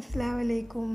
അസ്സാം വലൈക്കും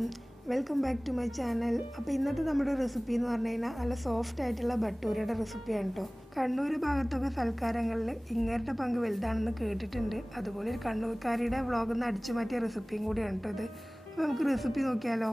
welcome back to my channel. അപ്പോൾ ഇന്നത്തെ നമ്മുടെ റെസിപ്പി എന്ന് പറഞ്ഞു കഴിഞ്ഞാൽ നല്ല സോഫ്റ്റ് ആയിട്ടുള്ള ബട്ടൂരയുടെ റെസിപ്പിയാണ് കേട്ടോ. കണ്ണൂർ ഭാഗത്തൊക്കെ സൽക്കാരങ്ങളിൽ ഇങ്ങനത്തെ പങ്ക് വലുതാണെന്ന് കേട്ടിട്ടുണ്ട്. അതുപോലെ ഒരു കണ്ണൂർക്കാരിയുടെ വ്ളോഗിൽ നിന്ന് അടിച്ചു മാറ്റിയ റെസിപ്പിയും കൂടിയാണ് കേട്ടോ ഇത്. അപ്പോൾ നമുക്ക് റെസിപ്പി നോക്കിയാലോ?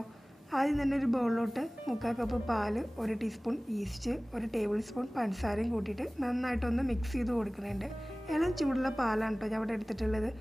ആദ്യം തന്നെ ഒരു ബൗളിലോട്ട് മുക്കാൽ കപ്പ് പാൽ ഒരു ടീസ്പൂൺ ഈസ്റ്റ് ഒരു ടേബിൾ സ്പൂൺ പഞ്ചസാരയും കൂട്ടിയിട്ട് നന്നായിട്ടൊന്ന് മിക്സ് ചെയ്ത് കൊടുക്കുന്നുണ്ട്. ഇളം ചൂടുള്ള പാലാണ് കേട്ടോ ഞാൻ ഇവിടെ എടുത്തിട്ടുള്ളത്.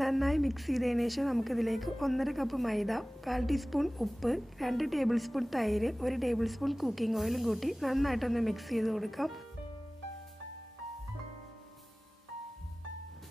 നന്നായി മിക്സ് ചെയ്തതിന് ശേഷം നമുക്കിതിലേക്ക് ഒന്നര കപ്പ് മൈദ കാൽ ടീസ്പൂൺ ഉപ്പ് രണ്ട് ടേബിൾ സ്പൂൺ തൈര് ഒരു ടേബിൾ സ്പൂൺ കുക്കിംഗ് ഓയിലും കൂട്ടി നന്നായിട്ടൊന്ന് മിക്സ് ചെയ്ത് കൊടുക്കാം.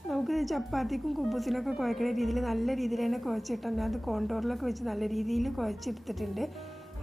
നമുക്ക് ചപ്പാത്തിക്കും കുബൂസിനൊക്കെ കുഴക്കുന്ന രീതിയിൽ നല്ല രീതിയിൽ തന്നെ കുഴച്ചിട്ടുണ്ട്. അത് കോണ്ടോറിലൊക്കെ വെച്ച് നല്ല രീതിയിൽ കുഴച്ചെടുത്തിട്ടുണ്ട്.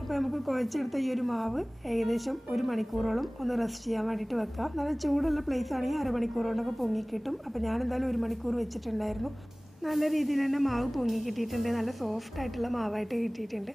അപ്പോൾ നമുക്ക് കുഴച്ചെടുത്ത ഈ ഒരു മാവ് ഏകദേശം ഒരു മണിക്കൂറോളം ഒന്ന് റെസ്റ്റ് ചെയ്യാൻ വേണ്ടിയിട്ട് വെക്കാം. നല്ല ചൂടുള്ള പ്ലേസ് ആണെങ്കിൽ അരമണിക്കൂർ കൊണ്ടൊക്കെ പൊങ്ങി കിട്ടും. അപ്പോൾ ഞാൻ എന്തായാലും ഒരു മണിക്കൂർ വെച്ചിട്ടുണ്ടായിരുന്നു. നല്ല രീതിയിൽ തന്നെ മാവ് പൊങ്ങി കിട്ടിയിട്ടുണ്ട്. നല്ല സോഫ്റ്റ് ആയിട്ടുള്ള മാവായിട്ട് കിട്ടിയിട്ടുണ്ട്.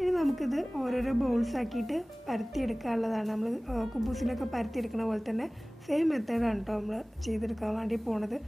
ഇനി നമുക്കിത് ഓരോരോ ബൗൾസ് ആക്കിയിട്ട് പരത്തിയെടുക്കാനുള്ളതാണ്. നമ്മൾ കുബൂസിനൊക്കെ പരത്തിയെടുക്കുന്ന പോലെ തന്നെ സെയിം മെത്തേഡാണ് കേട്ടോ നമ്മൾ ചെയ്തെടുക്കാൻ വേണ്ടി പോണത്.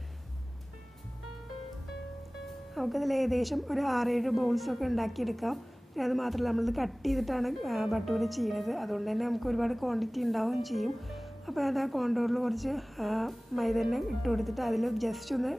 നമുക്കതിൽ ഏകദേശം ഒരു ആറേഴ് ബൗൾസൊക്കെ ഉണ്ടാക്കിയെടുക്കാം. അത് മാത്രമല്ല നമ്മളത് കട്ട് ചെയ്തിട്ടാണ് ബട്ടൂര ചെയ്യുന്നത് അതുകൊണ്ട് തന്നെ നമുക്ക് ഒരുപാട് ക്വാണ്ടിറ്റി ഉണ്ടാവുകയും ചെയ്യും. അപ്പോൾ അത് ആ കോണ്ടോറിൽ കുറച്ച് മൈദ തന്നെ ഇട്ട് കൊടുത്തിട്ട് അതിൽ ജസ്റ്റ് ഒന്ന്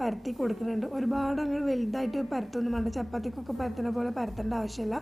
പരത്തി കൊടുക്കുന്നുണ്ട്. ഒരുപാട് അങ്ങനെ വലുതായിട്ട് പരത്തൊന്നും വേണ്ട. ചപ്പാത്തിക്കൊക്കെ പരത്തുന്ന പോലെ പരത്തേണ്ട ആവശ്യമില്ല.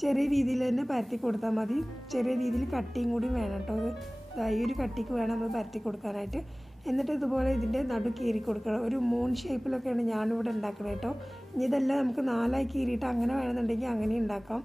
ചെറിയ രീതിയിൽ തന്നെ പരത്തി കൊടുത്താൽ മതി. ചെറിയ രീതിയിൽ കട്ടിയും കൂടി വേണം കേട്ടോ അത്. ഈ ഒരു കട്ടിക്ക് വേണം നമ്മൾ പരത്തി കൊടുക്കാനായിട്ട്. എന്നിട്ട് ഇതുപോലെ ഇതിന്റെ നടു കീറി കൊടുക്കണം. ഒരു മൂൺ ഷേപ്പിലൊക്കെയാണ് ഞാനിവിടെ ഉണ്ടാക്കുന്നത് കേട്ടോ ഇനി ഇതെല്ലാം നമുക്ക് നാലായി കീറിയിട്ട് അങ്ങനെ വേണമെന്നുണ്ടെങ്കിൽ അങ്ങനെ ഉണ്ടാക്കാം.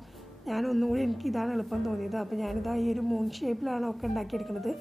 ഞാൻ ഒന്നുകൂടി എനിക്ക് ഇതാണ് എളുപ്പം തോന്നിയത്. അപ്പോൾ ഞാനിതാ ഈ ഒരു മൂൺ ഷേപ്പിലാണ് ഒക്കെ ഉണ്ടാക്കിയെടുക്കുന്നത്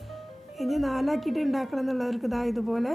ഇനി നാലാക്കിയിട്ട് ഉണ്ടാക്കണം എന്നുള്ളവർക്ക് ഇതാ ഇതുപോലെ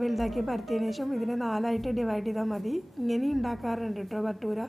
വലുതാക്കി പരത്തിയതിനു ശേഷം ഇതിനെ നാലായിട്ട് ഡിവൈഡ് ചെയ്താൽ മതി. ഇങ്ങനെ ഉണ്ടാക്കാറുണ്ട് കേട്ടോ ബട്ടൂര.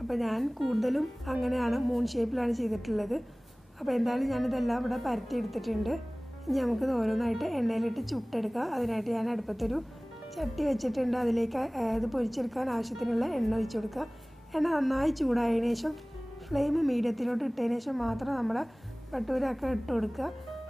അപ്പോൾ ഞാൻ കൂടുതലും അങ്ങനെയാണ് മൂൺ ഷേപ്പിലാണ് ചെയ്തിട്ടുള്ളത്. അപ്പോൾ എന്തായാലും ഞാനിതെല്ലാം ഇവിടെ പരത്തി എടുത്തിട്ടുണ്ട്. ഇനി നമുക്ക് ഓരോന്നായിട്ട് എണ്ണയിലിട്ട് ചുട്ടെടുക്കാം. അതിനായിട്ട് ഞാൻ അടുപ്പത്തൊരു ചട്ടി വെച്ചിട്ടുണ്ട്. അതിലേക്ക് ഇത് പൊരിച്ചെടുക്കാൻ ആവശ്യത്തിനുള്ള എണ്ണ ഒഴിച്ചു കൊടുക്കുക എണ്ണ നന്നായി ചൂടായതിനു ശേഷം ഫ്ലെയിം മീഡിയത്തിലോട്ട് ഇട്ടതിന് ശേഷം മാത്രം നമ്മൾ വട്ടൂരൊക്കെ ഇട്ട് കൊടുക്കുക.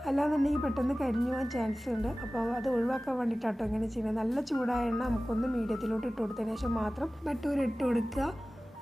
അല്ലാന്നുണ്ടെങ്കിൽ പെട്ടെന്ന് കരിഞ്ഞു പോകാൻ ചാൻസ് ഉണ്ട്. അപ്പോൾ അത് ഒഴിവാക്കാൻ വേണ്ടിയിട്ടാട്ടോ ഇങ്ങനെ ചെയ്യുന്നത്. നല്ല ചൂടായ എണ്ണ നമുക്കൊന്ന് മീഡിയത്തിലോട്ട് ഇട്ട് കൊടുത്തതിന് ശേഷം മാത്രം ബട്ടൂര ഇട്ട് കൊടുക്കുക.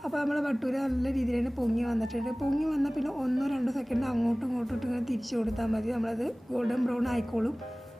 അപ്പോൾ നമ്മൾ വട്ടൂര് നല്ല രീതിയിൽ തന്നെ പൊങ്ങി വന്നിട്ടുണ്ട്. പൊങ്ങി വന്നാൽ പിന്നെ ഒന്നോ രണ്ടോ സെക്കൻഡ് അങ്ങോട്ടും ഇങ്ങോട്ടും ഇട്ട് ഇങ്ങനെ തിരിച്ചു കൊടുത്താൽ മതി. നമ്മളത് ഗോൾഡൻ ബ്രൗൺ ആയിക്കോളും.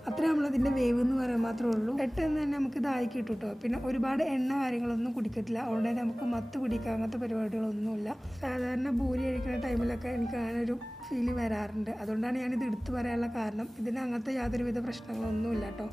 അത്ര നമ്മളതിന്റെ വേവ് എന്ന് പറയാൻ മാത്രമേ ഉള്ളൂ. പെട്ടെന്ന് തന്നെ നമുക്ക് ഇതായി കിട്ടും കേട്ടോ പിന്നെ ഒരുപാട് എണ്ണ കാര്യങ്ങളൊന്നും കുടിക്കത്തില്ല. അതുകൊണ്ട് നമുക്ക് മത്ത് പിടിക്കുക അങ്ങനത്തെ പരിപാടികളൊന്നുമില്ല. സാധാരണ ഭൂരി കഴിക്കുന്ന ടൈമിലൊക്കെ എനിക്ക് അങ്ങനെ ഒരു ഫീൽ വരാറുണ്ട്. അതുകൊണ്ടാണ് ഞാനിത് എടുത്തു പറയാനുള്ള കാരണം. ഇതിന് അങ്ങനത്തെ യാതൊരുവിധ പ്രശ്നങ്ങളൊന്നുമില്ല കേട്ടോ.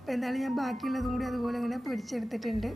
അപ്പോൾ എന്തായാലും ഞാൻ ബാക്കിയുള്ളതും കൂടി അതുപോലെ ഇങ്ങനെ പൊരിച്ചെടുത്തിട്ടുണ്ട്.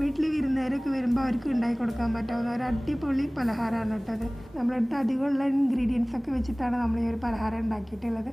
വീട്ടിൽ വിരുന്നുകാരൊക്കെ വരുമ്പോൾ അവർക്ക് ഉണ്ടാക്കി കൊടുക്കാൻ പറ്റാവുന്ന ഒരു അടിപൊളി പലഹാരമാണ് കേട്ടത് നമ്മളടുത്ത് അധികമുള്ള ഇൻഗ്രീഡിയൻസ് ഒക്കെ വെച്ചിട്ടാണ് നമ്മൾ ഈ ഒരു പലഹാരം ഉണ്ടാക്കിയിട്ടുള്ളത്.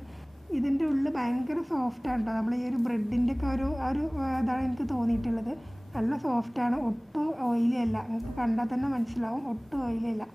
ഇതിന്റെ ഉള്ളിൽ ഭയങ്കര സോഫ്റ്റാണ് കേട്ടോ. നമ്മൾ ഈ ഒരു ബ്രെഡിന്റെ ഒക്കെ ഒരു ഒരു ഇതാണ് എനിക്ക് തോന്നിയിട്ടുള്ളത്. നല്ല സോഫ്റ്റാണ് ഒട്ടും ഓയിലി അല്ല. നിങ്ങൾക്ക് കണ്ടാൽ തന്നെ മനസ്സിലാവും. ഒട്ടും ഓയിലി അല്ല.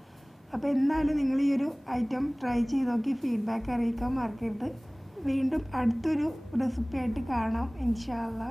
അപ്പോൾ എന്തായാലും നിങ്ങൾ ഈ ഒരു ഐറ്റം ട്രൈ ചെയ്ത് നോക്കി ഫീഡ്ബാക്ക് അറിയിക്കാൻ മറക്കരുത്. വീണ്ടും അടുത്തൊരു റെസിപ്പി ആയിട്ട് കാണാം. ഇൻഷാല്ല